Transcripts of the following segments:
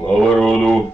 Слава роду,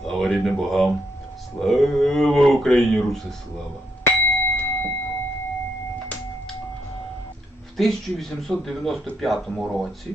слава рідним богам, слава Україні, руси, слава. В 1895 році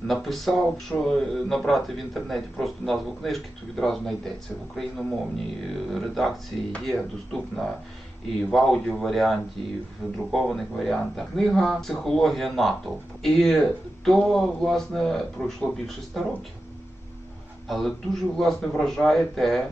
написав, що е, набрати в інтернеті просто назву книжки, то відразу знайдеться. В україномовній е, редакції є доступна і в аудіо варіанті, і в друкованих варіантах. Книга Психологія натовпу. І то, власне, пройшло більше ста років. Але дуже власне вражає те,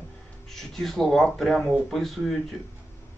що ті слова прямо описують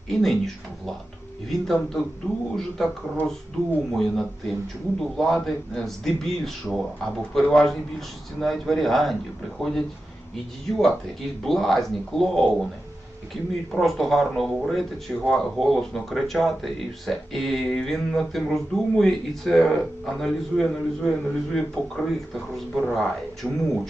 і нинішню владу. І він там дуже так роздумує над тим, чому до влади е, здебільшого або в переважній більшості навіть варіантів приходять ідіоти, якісь блазні, клоуни, які вміють просто гарно говорити чи голосно кричати і все. І він над тим роздумує і це аналізує, аналізує, аналізує по крихтах, розбирає. Чому?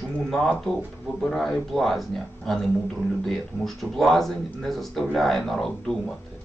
Чому натовп вибирає блазня, а не мудру людину? Тому що блазень не заставляє народ думати.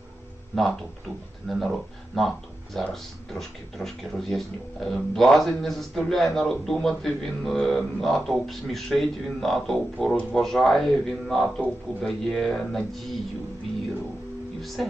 Натовп думати, не народ. Натовп. Зараз трошки трошки роз'ясню. Е, Блазень не заставляє народ думати, він е, натовп смішить, він натовп розважає, він натовпу дає надію, віру. І все.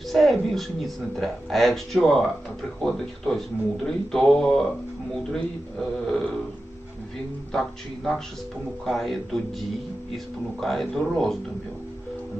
Все більше ніц не треба. А якщо приходить хтось мудрий, то мудрий е, він так чи інакше спонукає до дій і спонукає до роздумів.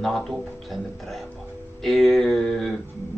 Натовпу це не треба. І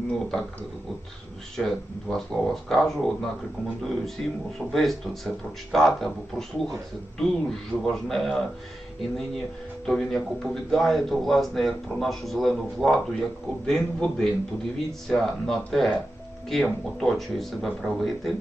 ну так, от ще два слова скажу. Однак рекомендую всім особисто це прочитати або прослухати. Це дуже важне. І нині то він як оповідає, то власне як про нашу зелену владу, як один в один. Подивіться на те, ким оточує себе правитель,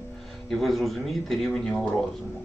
і ви зрозумієте рівень його розуму.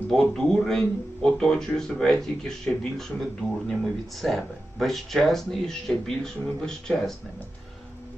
Бо дурень оточує себе тільки ще більшими дурнями від себе. Безчесний ще більшими безчесними.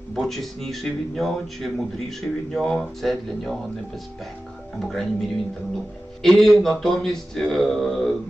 Бо чесніший від нього чи мудріший від нього це для нього небезпека. Або, крайній мірі, він так думає. І натомість, е,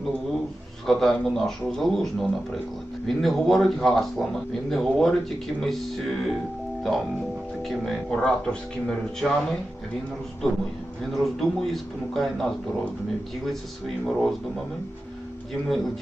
ну, згадаємо нашого залужного, наприклад. Він не говорить гаслами, він не говорить якимись е, там такими ораторськими речами. Він роздумує. Він роздумує і спонукає нас до роздумів, ділиться своїми роздумами,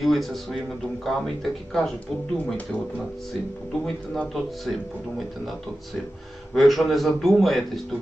ділиться своїми думками і так і каже: подумайте от над цим, подумайте над оцим, подумайте над оцим. Ви якщо не задумаєтесь, то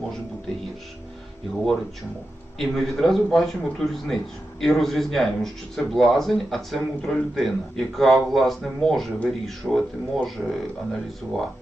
може бути гірше. І говорить чому. І ми відразу бачимо ту різницю і розрізняємо, що це блазень, а це мудра людина, яка власне може вирішувати, може аналізувати.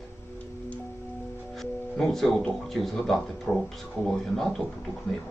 Ну, це ото хотів згадати про психологію натовпу, ту книгу.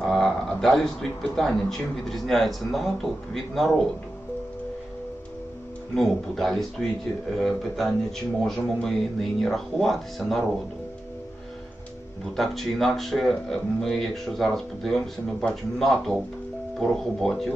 А, далі стоїть питання, чим відрізняється натовп від народу. Ну, бо далі стоїть е, питання, чи можемо ми нині рахуватися народом. Бо так чи інакше, е, ми, якщо зараз подивимося, ми бачимо натовп порохоботів,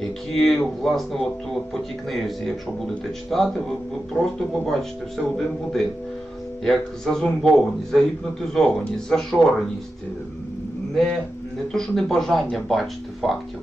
які, власне, от, по тій книзі, якщо будете читати, ви просто побачите все один в один. Як зазумбованість, загіпнотизованість, зашореність, не, не то, що не бажання бачити фактів,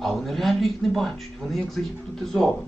а вони реально їх не бачать, вони як загіпнотизовані.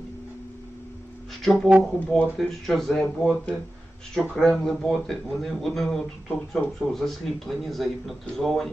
Що порохоботи, що зеботи, що кремлеботи, вони, вони то, цьому, в цьому засліплені, загіпнотизовані.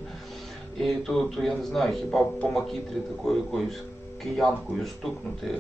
І то, то я не знаю, хіба по макітрі такою якоюсь киянкою стукнути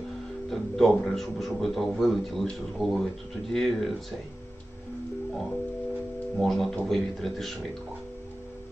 так добре, щоб, щоб то вилетіло все з голови, то тоді цей. О, можна то вивітрити швидко.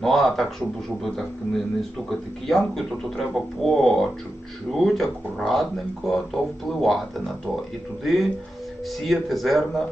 Ну а так, щоб, щоб так не, не стукати киянкою, то, то треба по чуть-чуть, акуратненько то впливати на то. І туди сіяти зерна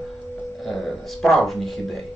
е, справжніх ідей.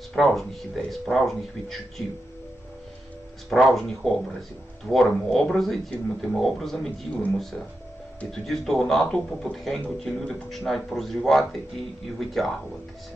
Справжніх ідей, справжніх відчуттів, справжніх образів. Творимо образи і тими, образами ділимося. І тоді з того натовпу потихеньку ті люди починають прозрівати і, і витягуватися.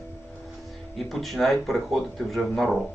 І починають переходити вже в народ.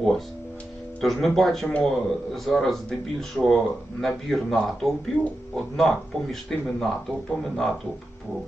Ось. Тож ми бачимо зараз здебільшого набір натовпів, однак поміж тими натовпами, натовп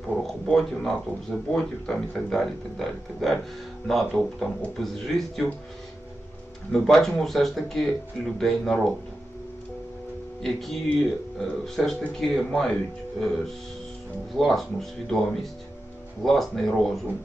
порохоботів, натовп зеботів там і так далі, так далі, так далі, натовп там опизжистів, ми бачимо все ж таки людей народу які е, все ж таки мають е, власну свідомість, власний розум,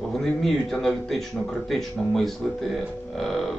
Вони вміють аналітично, критично мислити, е,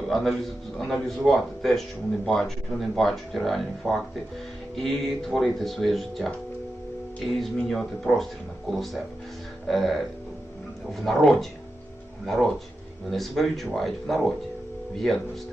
аналіз- аналізувати те, що вони бачать, вони бачать реальні факти, і творити своє життя, і змінювати простір навколо себе. В народі. В народі. Вони себе відчувають в народі, в єдності.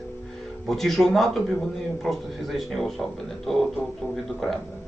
Бо ті, що в натовпі, вони просто фізичні особини, то, то, то відокремлені.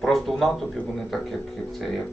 Просто в натовпі вони так, як, як це, як,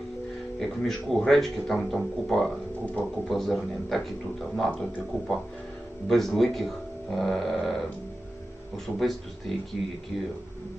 як в мішку гречки, там, там купа, купа, купа зернин, так і тут. А в натовпі купа безликих е- особистостей, які, які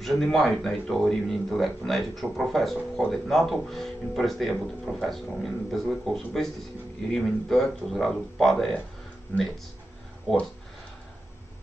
вже не мають навіть того рівня інтелекту. Навіть якщо професор входить в натовп, він перестає бути професором. Він безлика особистість і рівень інтелекту зразу падає вниз. Ось.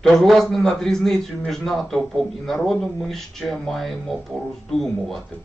Тож, власне, над різницею між натовпом і народом ми ще маємо пороздумувати,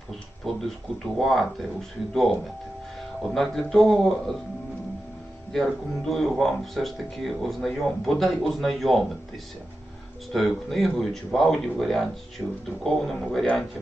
подискутувати, усвідомити. Однак для того я рекомендую вам все ж таки ознайом, бодай ознайомитися з тою книгою, чи в аудіо варіанті, чи в друкованому варіанті,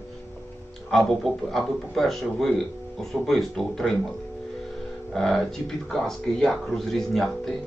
або, аби, по-перше, ви особисто отримали е, ті підказки, як розрізняти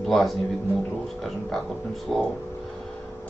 блазнів від мудрого, скажімо так, одним словом.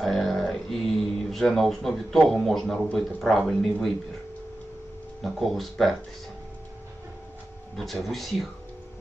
Е, і вже на основі того можна робити правильний вибір, на кого спертися. Бо це в усіх,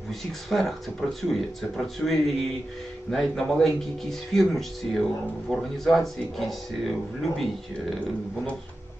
в усіх сферах це працює. Це працює і навіть на маленькій якійсь фірмочці, в організації якійсь, е, в любій, е, воно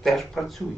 теж працює.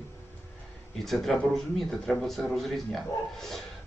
І це треба розуміти, треба це розрізняти.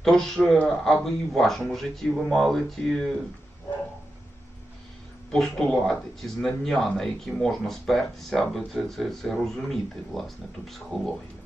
Тож, аби і в вашому житті ви мали ті постулати, ті знання, на які можна спертися, аби це, це, це розуміти, власне, ту психологію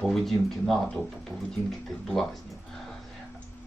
поведінки натовпу, поведінки тих блазнів.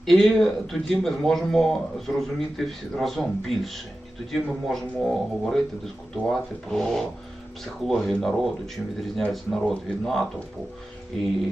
І тоді ми зможемо зрозуміти всі разом більше. І тоді ми можемо говорити, дискутувати про психологію народу, чим відрізняється народ від натовпу, і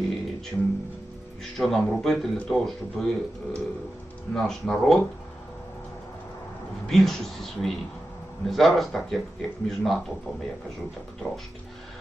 чим, що нам робити для того, щоб е, наш народ більшості своїй, не зараз так, як, як між натовпами, я кажу так трошки,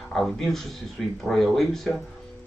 а в більшості своїй проявився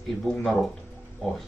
і був народом. Ось.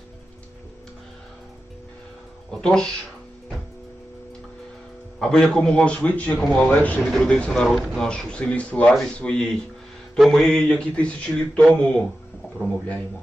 Отож, аби якомога швидше, якомога легше відродився народ наш у селі славі своїй, то ми, як і тисячі літ тому, промовляємо.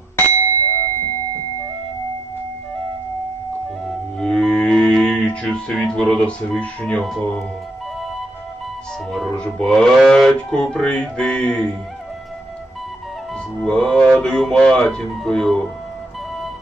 Кличу світло рода Всевишнього, Свароже батько прийди, з владою матінкою,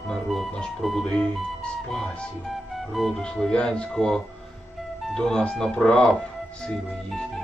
народ наш пробуди, спасів, роду слов'янського, до нас направ сили їхні,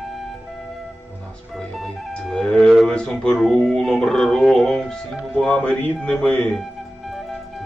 у нас прояви. Велесом, перуном, рогом, всіми богами рідними.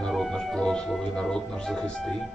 Народ наш благослови, народ наш захисти.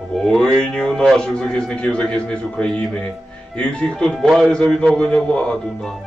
Воїнів наших захисників, захисниць України. І всіх, хто дбає за відновлення ладу нам,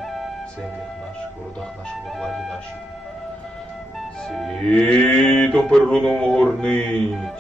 землях наших, родах наших, владі нашій. Світом перуном огорнить,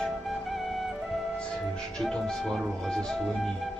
Цим щитом сварога заслоніть.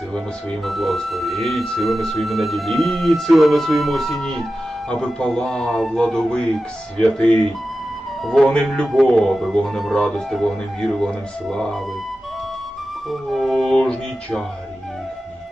Силами своїми благословіть, силами своїми наділіть, силами своїми осініть, аби палав владовик святий, вогнем любови, вогнем радости, вогнем віри, вогнем слави. Кожній чарі їхній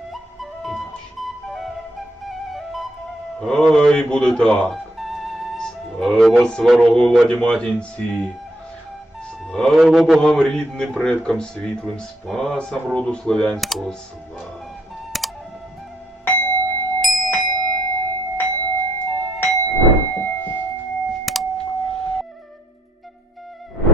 і нашій. Хай буде так. Слава сварогу владі матінці. Слава богам рідним предкам світлим, спасам роду славянського слава.